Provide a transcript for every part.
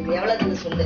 இது எவ்வளவுன்னு சொல்லு.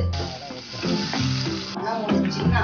உங்களுக்கு சின்ன.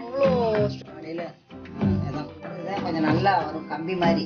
அவ்வளோ காலையில் அதான் கொஞ்சம் நல்லா வரும் கம்பி மாதிரி.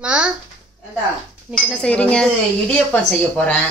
மா? இன்னைக்கு என்ன செய்றீங்க? வந்து இடியப்பம் செய்ய போறேன்.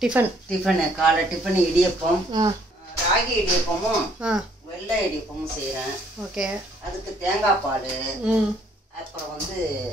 டிஃபன். டிஃபனு காலை டிஃபன் இடியப்பம். ராகி இடியப்பமும் வெள்ளை இடியப்பமும் செய்கிறேன் ஓகே. அதுக்கு தேங்காய் பால். அப்புறம் வந்து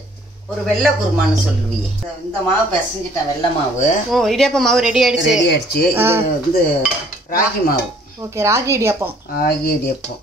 ஒரு வெள்ளை குருமான்னு சொல்லுவியே. இந்த- மாவு பிசைஞ்சிட்டேன் வெள்ளை மாவு. ஓ இடியாப்ப மாவு ரெடி ஆயிடுச்சு. ரெடி ஆயிடுச்சு. இது வந்து ராகி மாவு. Okay ragi idiyappam. Ragi idiyappam.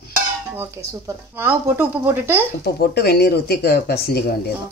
Okay super. மாவு போட்டு உப்பு போட்டுட்டு? உப்பு போட்டு வெந்நீர் ஊற்றி பிசைஞ்சிக்க வேண்டியது.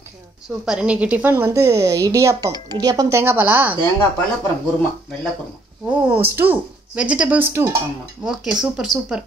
சூப்பர். இன்னைக்கு டிஃபன் வந்து இடியாப்பம். இடியாப்பம் தேங்காய் பாலா? தேங்காய் பால் அப்புறம் குருமா வெள்ளை குருமா. ஓ ஸ்டூ வெஜிடபிள் ஸ்டூ ஆமாம் ஓகே சூப்பர் சூப்பர்.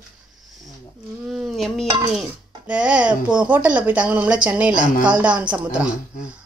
எம்மி எம்மி இந்த இப்போ ஹோட்டலில் போய் தங்கணும்ல சென்னையில் கால்டான் சமுத்திரம்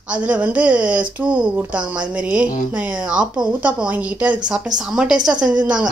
அதில் வந்து ஸ்டூ கொடுத்தாங்கம்மா அது மாதிரி நான் ஆப்பம் ஊத்தாப்பம் வாங்கிக்கிட்டு அதுக்கு சாப்பிட்டேன். செம்ம டேஸ்ட்டாக செஞ்சுருந்தாங்க.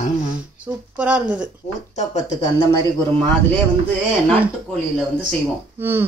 சூப்பராக இருந்தது. ஊத்தப்பத்துக்கு அந்த மாதிரி குருமா அதுலேயே வந்து நாட்டுக்கோழியில் வந்து செய்வோம். ம்.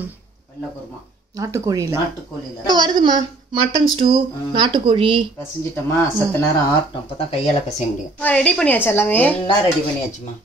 வெள்ளை குருமா. நாட்டுக்கோழியில். நாட்டுக்கோழியில். வருதுமா மட்டன் ஸ்டூ நாட்டுக்கோழி. பிசைஞ்சிட்டோமா? சத்த நேரம் ஆகட்டும் அப்போ தான் கையால் பிசைய முடியும். ரெடி பண்ணியாச்சு எல்லாமே? எல்லாம் ரெடி பண்ணியாச்சுமா.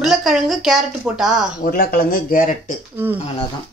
உருளைக்கிழங்கு கேரட் போட்டா? உருளைக்கிழங்கு கேரட்டு. அவ்வளோதான்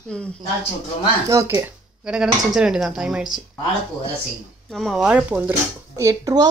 தாளிச்சு விட்ருவோமா ஓகே. கடை கடை செஞ்சிட வேண்டியதான் டைம் ஆயிடுச்சு. வாழைப்பூ வேற செய்யணும். ஆமாம் வாழைப்பூ வந்துடும் எட்டு ரூபா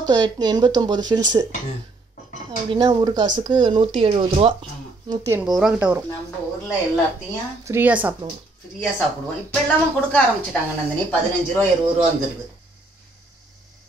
எண்பத்தொம்போது ஃபில்ஸு. அப்படின்னா ஒரு காசுக்கு நூற்றி எழுபது ரூபா. நூற்றி எண்பது ரூபா கிட்ட வரும். நம்ம ஊரில் எல்லாத்தையும் ஃப்ரீயாக சாப்பிடுவோம். ஃப்ரீயாக சாப்பிடுவோம். இப்போ எல்லாமே கொடுக்க ஆரம்பிச்சிட்டாங்க நந்தினி. பதினஞ்சு ரூபா இருபது ரூபா வந்துடுது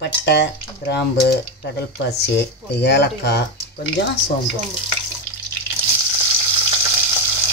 பட்டை கிராம்பு கடல் பாசி ஏலக்காய் கொஞ்சம் சோம்பு.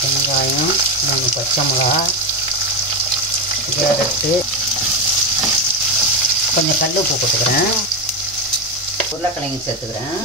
வெங்காயம் மூணு பச்சை மிளகா கேரட்டு. கொஞ்சம் கல் உப்பு போட்டுக்கிறேன். உருளைக்கிழங்கு சேர்த்துக்கிறேன்.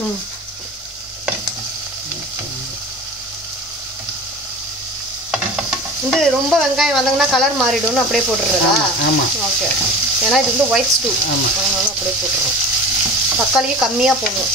வந்து ரொம்ப வெங்காயம் வந்தாங்கன்னா கலர் மாறிடும்னு அப்படியே போட்டுடுறதா? ஆமாம் ஓகே ஏன்னா இது வந்து ஒயிட் ஸ்டூ ஆமாம் அதனால அப்படியே போட்டுருவோம் தக்காளியும் கம்மியாக போடணும்.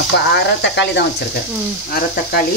அப்போ அரை தக்காளி தான் வச்சுருக்கேன். அரை தக்காளி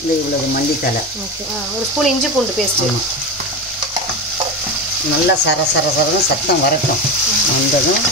இந்த இவ்வளவு மல்லித்தலை ஒரு ஸ்பூன் இஞ்சி பூண்டு பேஸ்ட்டு நல்லா சர சர சரன்னு சத்தம் வரட்டும். வந்ததும்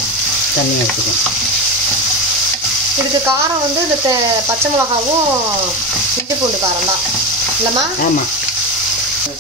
தண்ணி ஊற்றிக்கணும் இதுக்கு காரம் வந்து இந்த பச்சை மிளகாவும் இஞ்சி பூண்டு காரம் தான். இல்லைம்மா? ஆமாம்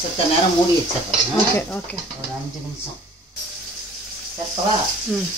சத்த நேரம் மூடி வச்சிடுறேன் ஓகே ஓகே. ஒரு அஞ்சு நிமிஷம். சப்பவா ம்.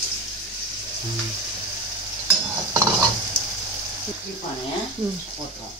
போட்டுருவோம்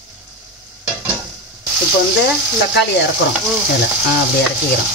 இப்போ வந்து தக்காளி இறக்குறோம். இதில். ஆ அப்படி இறக்கிக்கிறோம்.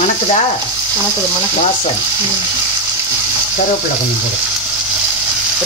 மணக்குதா? மணக்குது மணக்கு வாசம். கருவேப்பிலை கொஞ்சம் போடு.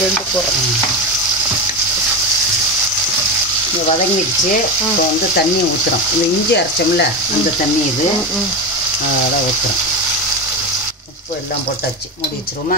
ரெண்டு போடுறேன் இது வதங்கிடுச்சு. இப்போ வந்து தண்ணி ஊற்றுறோம் இந்த இஞ்சி அரைச்சோம்ல அந்த தண்ணி இது. அதெல்லாம் ஊற்றுறோம் உப்பு எல்லாம் போட்டாச்சு. மூடி வச்சிருவோமா?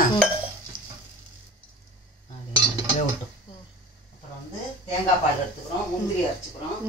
அப்புறம் வந்து தேங்காய் பால் எடுத்துக்கிறோம். முந்திரி அரைச்சிக்கிறோம்.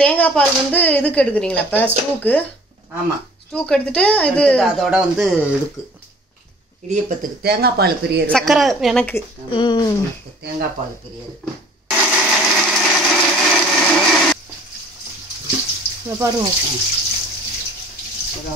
தேங்காய் பால் வந்து இதுக்கு எடுக்கிறீங்களா? இப்போ ஸ்டூக்கு? ஆமாம் ஸ்டூக்கு எடுத்துட்டு இது அதோட வந்து இதுக்கு. இடியப்பத்துக்கு. தேங்காய் பால் பெரியது சக்கரை எனக்கு. தேங்காய் பால் பெரியது பாருங்க.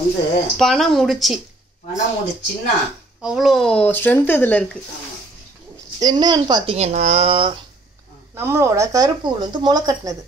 வந்து பணம் முடிச்சு. பணம் முடிச்சுன்னா அவ்வளோ ஸ்ட்ரென்த் இதில் இருக்குது என்னன்னு பார்த்தீங்கன்னா நம்மளோட கருப்பு உளுந்து முளை கட்டினது.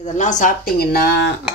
இதெல்லாம் சாப்பிட்டீங்கன்னா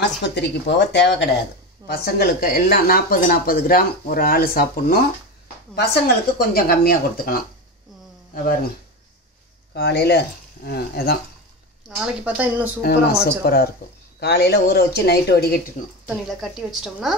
ஆஸ்பத்திரிக்கு போக தேவை கிடையாது. பசங்களுக்கு எல்லாம் நாற்பது நாற்பது கிராம் ஒரு ஆள் சாப்பிட்ணும். பசங்களுக்கு கொஞ்சம் கம்மியாக கொடுத்துக்கலாம். பாருங்க. காலையில் இதான். நாளைக்கு பார்த்தா இன்னும் சூப்பராக சூப்பராக இருக்கும். காலையில் ஊற வச்சு நைட்டு வடிகட்டிடணும். தண்ணியில் கட்டி வச்சிட்டோம்னா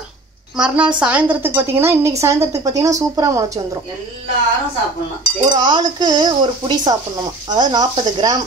மறுநாள் சாயந்தரத்துக்கு பார்த்தீங்கன்னா இன்னைக்கு சாயந்தரத்துக்கு பார்த்தீங்கன்னா சூப்பராக முளைச்சி வந்துடும் எல்லாரும் சாப்பிட்லாம் ஒரு ஆளுக்கு ஒரு புடி சாப்பிட்ணுமா? அதாவது நாற்பது கிராம்.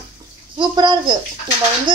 சூப்பராக இருக்கு. நம்ம வந்து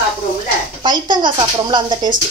சாப்பிடுவோம்ல. பைத்தங்காய் சாப்பிட்றோம்ல அந்த டேஸ்ட்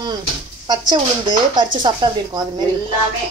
ம். பச்சை உளுந்து பறித்து சாப்பிட்டா அப்படி இருக்கும். அது மாரி எல்லாமே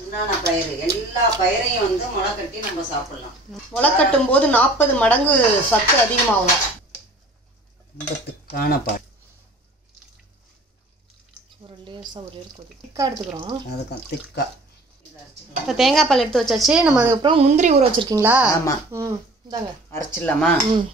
என்னென்ன பயிர் எல்லா பயிரையும் வந்து முளை கட்டி நம்ம சாப்பிடலாம். முளை கட்டும் போது நாற்பது மடங்கு சத்து அதிகமாகும். திக்கான பால் ஒரு கொதி. திக்காக எடுத்துக்கிறோம். அதுக்கும் திக்கா. இப்போ தேங்காய் பால் எடுத்து வச்சாச்சு. நம்ம அதுக்கப்புறம் முந்திரி ஊற வச்சிருக்கீங்களா? ஆமாம் ம் இந்தாங்க. அரைச்சிடலாமா? ம்.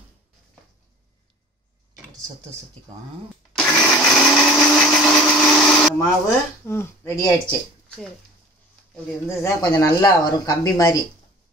சுத்த சுற்றிக்கும் மாவு ரெடி ஆயிடுச்சு. சரி. இப்படி இருந்ததுதான் கொஞ்சம் நல்லா வரும் கம்பி மாதிரி.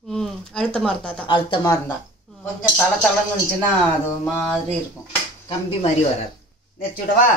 ம் அழுத்தமாக இருந்தால் தான். அழுத்தமாக இருந்தால் கொஞ்சம் தலை தலைன்னு இருந்துச்சுன்னா அது ஒரு மாதிரி இருக்கும். கம்பி மாதிரி வராது. நெரிச்சு விடவா?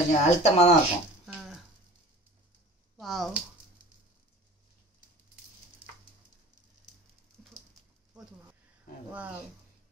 கொஞ்சம் அழுத்தமாக தான் இருக்கும். வாவ்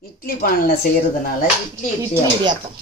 இட்லி பானையில் செய்கிறதுனால இட்லி இட்லி இடியாப்பம்.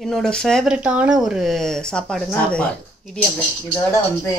என்னோட ஃபேவரட்டான ஒரு சாப்பாடுனா அது. இடியாப்பம். இதோட வந்து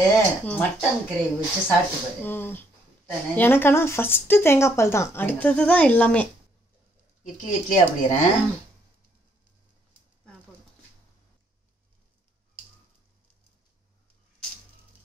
மட்டன் கிரேவி வச்சு சாப்பிட்டு எனக்கு ஆனால் ஃபஸ்ட்டு தேங்காய் பால் தான். அடுத்தது தான் எல்லாமே. இட்லி இட்லி அப்படிறேன்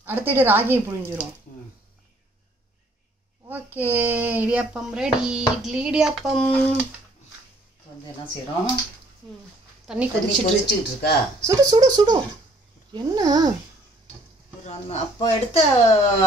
அடுத்தது ராகியை புழிஞ்சிரும். Okay idiyappam ready idli idiyappam. வந்து என்ன செய்கிறோம் தண்ணி தண்ணி கொதிச்சு கொதிச்சுக்கிட்டு இருக்கா சுடு சுடு. சுடும் என்ன அப்போ எடுத்த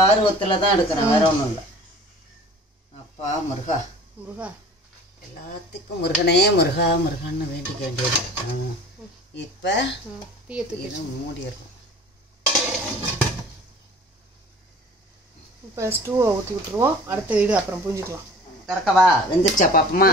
ஆர்வத்தில் தான் எடுக்கிறேன் வேற ஒன்றும் இல்லை. அப்பா முருகா. முருகா. எல்லாத்துக்கும் முருகனே முருகா முருகான்னு வேண்டிக்க வேண்டியது. இப்போ ம், தீய தூக்கி இதை மூடிடுறோம் இப்போ ஸ்டூவை ஊற்றி விட்டுருவோம். அடுத்த வீடு அப்புறம் புரிஞ்சுக்கலாம். திறக்கவா? வெந்துருச்சா பாப்பமா?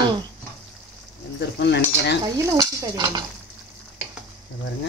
வெந்திருக்கும்னு நினைக்கிறேன். கையில் ஊற்றிக்காதீங்க பாருங்க.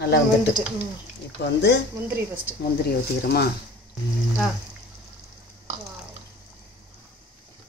நல்லா வந்துட்டு. இப்போ வந்து முந்திரி ஃபஸ்ட்டு முந்திரி ஊற்றிக்கிறோமா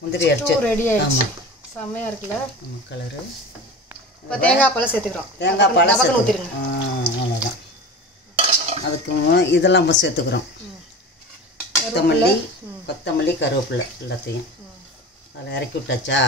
முந்திரி அடிச்சு ஸ்டூ ரெடி ஆயிடுச்சு. ஆமாம் செம்மையாக இருக்குல்ல? கலரு இப்போ தேங்காய் பாலை சேர்த்துக்கிறோம். தேங்காய். ஊற்றிருங்க ஆ அவ்வளோதான் அதுக்கு இதெல்லாம் சேர்த்துக்கிறோம். கொத்தமல்லி கொத்தமல்லி. கருவேப்பிலை எல்லாத்தையும். அதில் இறக்கி விட்டாச்சா?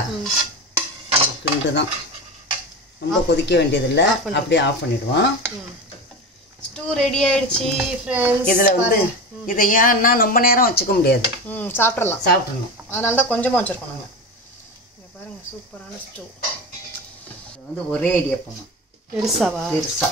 ஒரு கிண்டு தான். ரொம்ப கொதிக்க வேண்டியதில்லை. அப்படியே ஆஃப் பண்ணிடுவோம். ஸ்டூ ரெடி ஆயிடுச்சு ஃப்ரெண்ட்ஸ் இதில் வந்து இதை ஏன்னா ரொம்ப நேரம் வச்சுக்க முடியாது. ம் சாப்பிட்றலாம். சாப்பிட்றணும். அதனால தான் கொஞ்சமாக வச்சுருக்கோம் நாங்கள் இங்கே பாருங்கள் சூப்பரான ஸ்டூ. அது வந்து ஒரே இடியப்பமா பெருசாவா? பெருசா.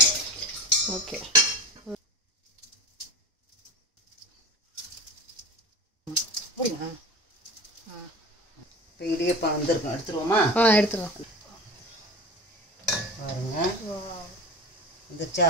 ஓகே முடியுமா இடியப்பம் வந்திருக்கும். எடுத்துருவோமா? ஆ எடுத்துடலாம் பாருங்க. வந்துருச்சா?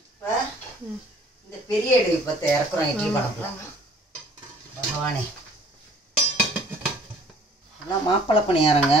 இப்போ இந்த பெரிய இடியப்பத்தை இறக்குறோம் இட்லி படத்தில் பகவானே. எல்லாம் மாப்பிள்ளை பணியாரங்க.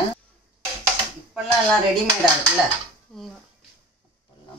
இப்பெல்லாம் எல்லாம் ரெடிமேடா இருக்குல்ல?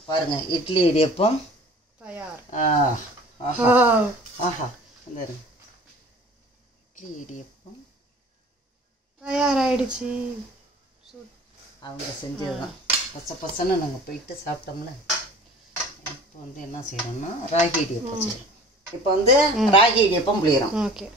பாருங்க இட்லி இடியப்பம். தயார். ஆ, ஆஹா. ஆ ஆஹா. இந்த இட்லி இடியப்பம். தயாராகிடுச்சு அவங்க செஞ்சது தான் பச பசன்னு நாங்கள் போயிட்டு சாப்பிட்டோம்ல. இப்போ வந்து என்ன செய்யறோம்னா ராகி இடியப்பம் செய்யறோம். இப்போ வந்து ராகி இடியப்பம் புளியறோம். ஓகே.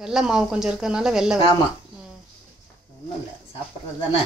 வெள்ளை மாவு கொஞ்சம் இருக்கிறதுனால வெள்ளை. ஆமாம். ஒன்றும் இல்லை சாப்பிட்றது தானே.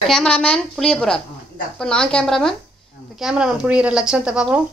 கேமராமேன் புளிய போகிறார் இப்போ நான் கேமராமேன் இப்போ கேமராமேன் புளியிற லட்சணத்தை பார்ப்போம்.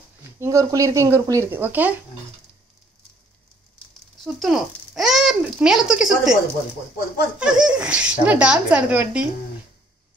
இங்கே ஒரு குழி இருக்குது இங்கே ஒரு குழி இருக்குது ஓகே சுற்றணும் ஏ மேலே தூக்கி சுத்து. டான்ஸ் ஆடுது வட்டி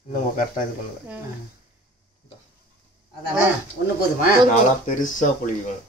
இன்னும் கரெக்டாக இது பண்ணல. அதானே? ஒன்று போதுமா? நல்லா பெருசாக புளிக்கணும்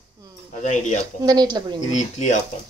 அதான் இடியாப்பம் இந்த நீட்டில் புளிங்க இது இட்லி ஆப்பம்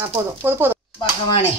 ஆ போதும். போதும் போதும் பகவானே.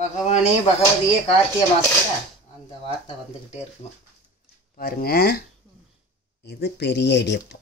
பகவானே பகவதியே கார்த்திகை மாதத்தில் அந்த வார்த்தை வந்துக்கிட்டே இருக்கணும். பாருங்க. இது பெரிய இடியப்பம்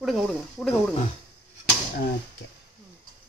விடுங்க விடுங்க விடுங்க விடுங்க ஓகே.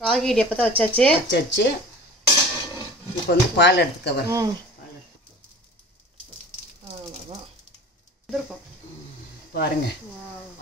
ராகி இடியப்பத்தை வச்சாச்சு? வச்சாச்சு. இப்போ வந்து பால் எடுத்துக்க வர. இருக்கும் பாருங்க.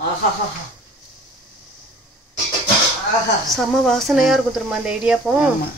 ஆஹா. செம்ம வாசனையாக இருக்கும் திரும்ப அந்த இடியாப்பம்? ஆமாம்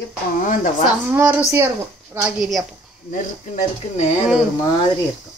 இடியப்பம் இந்த வா செம்ம ருசியாக இருக்கும். ராகி இடியாப்பம். நெருக்கு நெருக்குன்னு அது ஒரு மாதிரி இருக்கும்.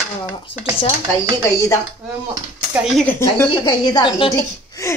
அவ்வளோதான் சுட்டுச்சா? கையு கை தான் ஆமாம் கை கை கையு கை தான் இடி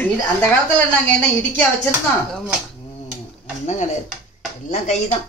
இடி- அந்த காலத்துல நாங்க என்ன இடிக்கா வச்சிருந்தோம்? ஆமாம் ம், ஒண்ணும் கிடையாது. எல்லாம் கை தான்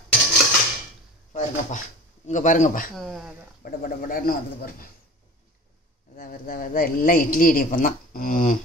பாருங்கப்பா. இங்க பாருங்கப்பா. அதான். பட பட படன்னு வருது பாருங்க. வருதா வருதா வருதா எல்லாம் இட்லி இடியப்பம் தான் ம்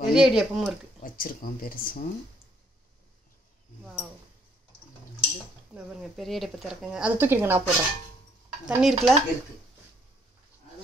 பெரிய இடியப்பமும் இருக்கு. வச்சிருக்கோம் பெருசும். இந்த பாருங்க பெரிய இடியப்பத்தை இறக்குங்க அதை தூக்கிடுங்க நான் போடுறேன். தண்ணி இருக்குல்ல?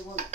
போதும்.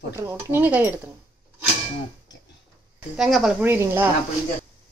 போட்டுருங்க நீங்கள் கை எடுத்துருங்க தேங்காய் பால் புழியிறீங்களா?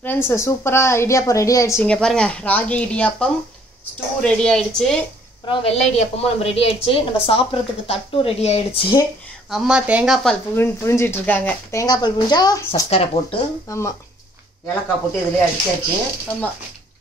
ஃப்ரெண்ட்ஸ் சூப்பராக இடியாப்பம் ரெடி ஆயிடுச்சு. இங்கே பாருங்க ராகி இடியாப்பம் ஸ்டூ ரெடி ஆயிடுச்சு. அப்புறம் வெள்ளை இடியாப்பமும் நம்ம ரெடி ஆயிடுச்சு. நம்ம சாப்பிட்றதுக்கு தட்டும் ரெடி ஆயிடுச்சு. அம்மா தேங்காய் பால் புழி புழிஞ்சிட்டு இருக்காங்க. தேங்காய் பால் புழிஞ்சா சர்க்கரை போட்டு ஆமாம் ஏலக்காய் போட்டு இதுலயே அடிச்சாச்சு. ஆமாம்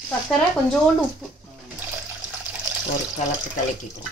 சர்க்கரை கொஞ்சோண்டு உப்பு. ஒரு கலக்கு கலக்கிக்கும்.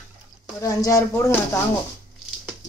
ஒரு அஞ்சாறு போடுங்க தாங்கும்.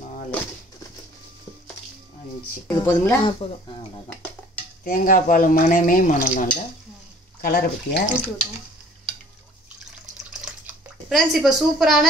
நாலு. அஞ்சு. இது போதுங்களா? போதும். அவ்வளோதான் தேங்காய் பால் மனமே மனம் நல்ல கலரை பற்றியா ஃப்ரெண்ட்ஸ் இப்போ சூப்பரான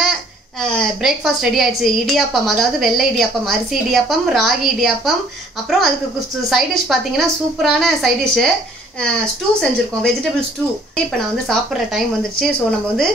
பிரேக்ஃபாஸ்ட் ரெடி ஆயிடுச்சு. இடியாப்பம் அதாவது வெள்ளை இடியாப்பம் அரிசி இடியாப்பம் ராகி இடியாப்பம் அப்புறம் அதுக்கு சைட் டிஷ் பார்த்தீங்கன்னா சூப்பரான சைட் டிஷ்ஷு ஸ்டூ செஞ்சுருக்கோம். வெஜிடபிள் ஸ்டூ இப்போ நான் வந்து சாப்பிட்ற டைம் வந்துருச்சு. ஸோ நம்ம வந்து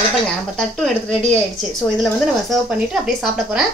இது பாருங்க நம்ம தட்டும் எடுத்து ரெடி ஆயிடுச்சு. ஸோ இதில் வந்து நம்ம சர்வ் பண்ணிட்டு அப்படியே சாப்பிட போகிறேன்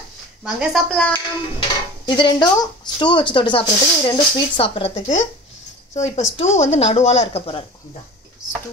வாங்க சாப்பிடலாம். இது ரெண்டும் ஸ்டூ வச்சு தொட்டு சாப்பிட்றதுக்கு இது ரெண்டும் ஸ்வீட் சாப்பிட்றதுக்கு. ஸோ இப்போ ஸ்டூ வந்து நடுவால இருக்க போகிறாரு இந்தா ஸ்டூ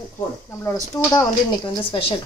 நம்மளோட ஸ்டூ தான் வந்து இன்னைக்கு வந்து ஸ்பெஷல்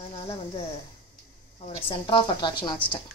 அதனால் வந்து அவரை சென்டர் ஆஃப் அட்ராக்ஷன் வச்சுட்டேன்.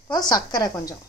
இப்போ சர்க்கரை கொஞ்சம்.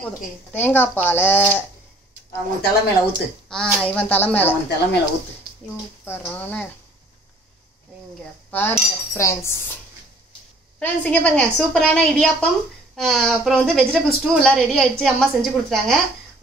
போதும். தேங்காய் பாலை. அவன் தலைமையில ஊத்து. ஆ இவன் தலை மேலே. அவன் தலைமையில ஊத்து. சூப்பரான. இங்கே பாருங்க ஃப்ரெண்ட்ஸ் ஃப்ரெண்ட்ஸ் இங்கே பாருங்க. சூப்பரான இடியாப்பம் அப்புறம் வந்து வெஜிடபிள் ஸ்டூ எல்லாம் ரெடி ஆயிடுச்சு. அம்மா செஞ்சு கொடுத்துட்டாங்க.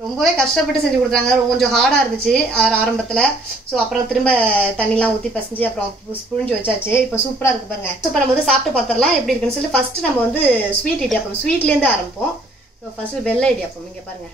ரொம்பவே கஷ்டப்பட்டு செஞ்சு கொடுத்தாங்க. கொஞ்சம் ஹார்டாக இருந்துச்சு ஆரம்பத்தில். ஸோ அப்புறம் திரும்ப தண்ணிலாம் ஊற்றி பசஞ்சு அப்புறம் புழிஞ்சு வச்சாச்சு. இப்போ சூப்பராக இருக்கு பாருங்க. ஸோ இப்போ நம்ம வந்து சாப்பிட்டு பார்த்துடலாம் எப்படி இருக்குன்னு சொல்லிட்டு ஃபஸ்ட்டு நம்ம வந்து ஸ்வீட் இடியாப்பம். ஸ்வீட்லேருந்து ஆரம்பிப்போம். ஸோ ஃபஸ்ட்டு வெள்ளை இடியாப்பம். இங்கே பாருங்க.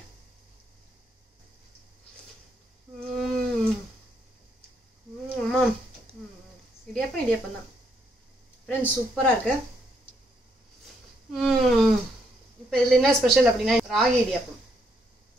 அம்மா. இடியாப்பம் இடியாப்பம் தான். ஃப்ரெண்ட்ஸ் சூப்பராக இருக்கு. ம் இப்போ இதில் என்ன ஸ்பெஷல் அப்படின்னா ராகி இடியாப்பம்.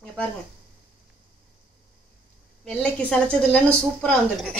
இங்கே பாருங்க. வெள்ளைக்கு சளைச்சது இல்லைன்னு சூப்பராக வந்திருக்கு.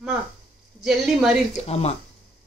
அம்மா ஜெல்லி மாதிரி இருக்கு. ஆமா.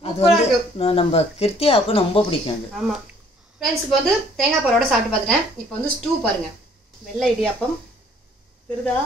அது சூப்பரா வந்து நம்ம கிருத்தியாவுக்கு ரொம்ப பிடிக்கும் அது. ஆமாம் ஃப்ரெண்ட்ஸ் இப்போ வந்து தேங்காய் பாலோட சாப்பிட்டு பார்த்துட்டேன். இப்போ வந்து ஸ்டூ பாருங்க. வெள்ளை இடியாப்பம் பெருதா?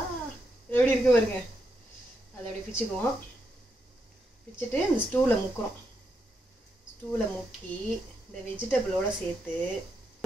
எப்படி இருக்கு பாருங்க. அதை அப்படி பிச்சுக்குவோம். பிச்சுட்டு இந்த ஸ்டூவில் முக்குறோம். ஸ்டூவில் முக்கி இந்த வெஜிடபிளோட சேர்த்து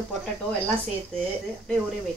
பொட்டட்டோ எல்லாம் சேர்த்து அப்படியே ஒரே வை.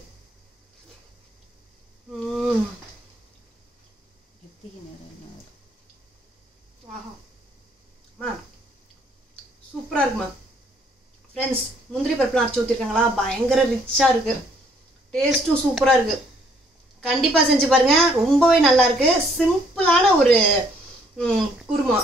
ம். ஆஹா. அம்மா சூப்பராக இருக்குமா? ஃப்ரெண்ட்ஸ் முந்திரி பருப்புலாம் அரைச்சி ஊற்றிருக்காங்களா பயங்கர ரிச்சாக இருக்குது டேஸ்ட்டும் சூப்பராக இருக்குது கண்டிப்பாக செஞ்சு பாருங்கள் ரொம்பவே நல்லா இருக்கு. சிம்பிளான ஒரு குருமா.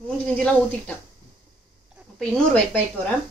மூஞ்சி கிஞ்சிலாம் ஊற்றிக்கிட்டேன் இப்போ இன்னொரு ஒயிட் பைட் போகிறேன்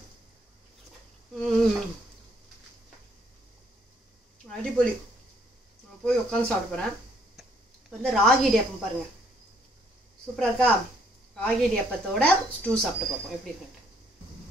அடிப்பொலி நான் போய் உட்காந்து சாப்பிட போகிறேன் இப்போ வந்து ராகி இடியாப்பம் பாருங்கள் சூப்பராக இருக்கா? ராகி இடியாப்பத்தோட ஸ்டூ சாப்பிட்டு பார்ப்போம். எப்படி இருக்குன்ட்டு.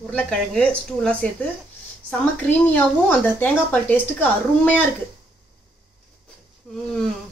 உருளைக்கிழங்கு ஸ்டூலாம் சேர்த்து செம்ம க்ரீமியாகவும் அந்த தேங்காய் பால் டேஸ்ட்டுக்கு அருமையாக இருக்குது ம்.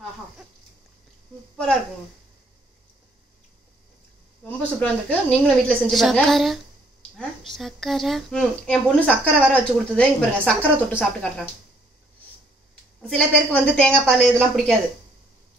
ஆஹா. சூப்பராக இருக்குங்க. ரொம்ப சூப்பராக இருந்திருக்கு நீங்களும் வீட்டில் செஞ்சு பாருங்க? சக்கரை. ம் என் பொண்ணு சக்கரை வேற வச்சு கொடுத்தது. இங்க பாருங்க சக்கரை தொட்டு சாப்பிட்டு காட்டுறேன் சில பேருக்கு வந்து தேங்காய் பால் இதெல்லாம் பிடிக்காது.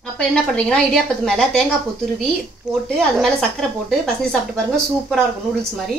அப்போ என்ன பண்ணுறீங்கன்னா இடியாப்பத்து மேலே தேங்காய் பூ துருவி போட்டு அது மேலே சக்கரை போட்டு பசஞ்சு சாப்பிட்டு பாருங்க சூப்பராக இருக்கும் நூடுல்ஸ் மாதிரி.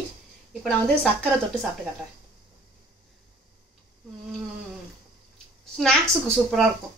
இப்போ நான் வந்து சக்கரை தொட்டு சாப்பிட்டு காட்டுறேன். ஸ்நாக்ஸுக்கு சூப்பராக இருக்கும்.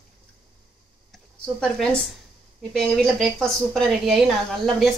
சூப்பர் ஃப்ரெண்ட்ஸ் இப்போ எங்கள் வீட்டில் பிரேக்ஃபாஸ்ட் சூப்பராக ரெடி ஆகி நான் நல்லபடியாக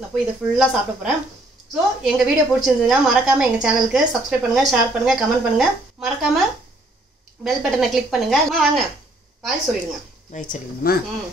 நான் போய் இதை ஃபுல்லாக சாப்பிட போகிறேன் ஸோ எங்கள் வீடியோ பிடிச்சிருந்ததுன்னா மறக்காமல் எங்கள் சேனலுக்கு சப்ஸ்கிரைப் பண்ணுங்கள் ஷேர் பண்ணுங்கள் கமெண்ட் பண்ணுங்கள் மறக்காமல் பெல் பட்டனை கிளிக் பண்ணுங்கள் வாங்க. பாய் சொல்லிடுங்க. வயசு சொல்லிடணுமா ம்.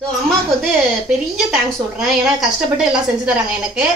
ஸோ அம்மாவுக்கு வந்து பெரிய தேங்க்ஸ் சொல்கிறேன் ஏன்னா கஷ்டப்பட்டு எல்லாம் செஞ்சு தராங்க எனக்கு.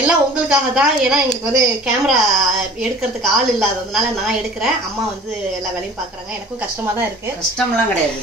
எல்லாம் உங்களுக்காக தான். ஏன்னா எங்களுக்கு வந்து கேமரா எடுக்கிறதுக்கு ஆள் இல்லாததுனால நான் எடுக்கிறேன். அம்மா வந்து எல்லா வேலையும் பார்க்குறாங்க எனக்கும் கஷ்டமா தான் இருக்கு. கஷ்டம்லாம் கிடையாது?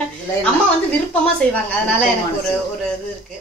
அம்மா வந்து விருப்பமா செய்வாங்க. அதனால எனக்கு ஒரு ஒரு இது இருக்கு.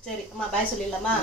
சரி அம்மா பாய் சொல்லிடலாமா?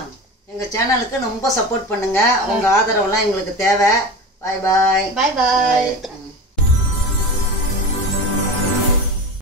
எங்க சேனலுக்கு ரொம்ப சப்போர்ட் பண்ணுங்க. உங்க ஆதரவுலாம் எங்களுக்கு தேவை. பாய் பாய் பாய் பாய்.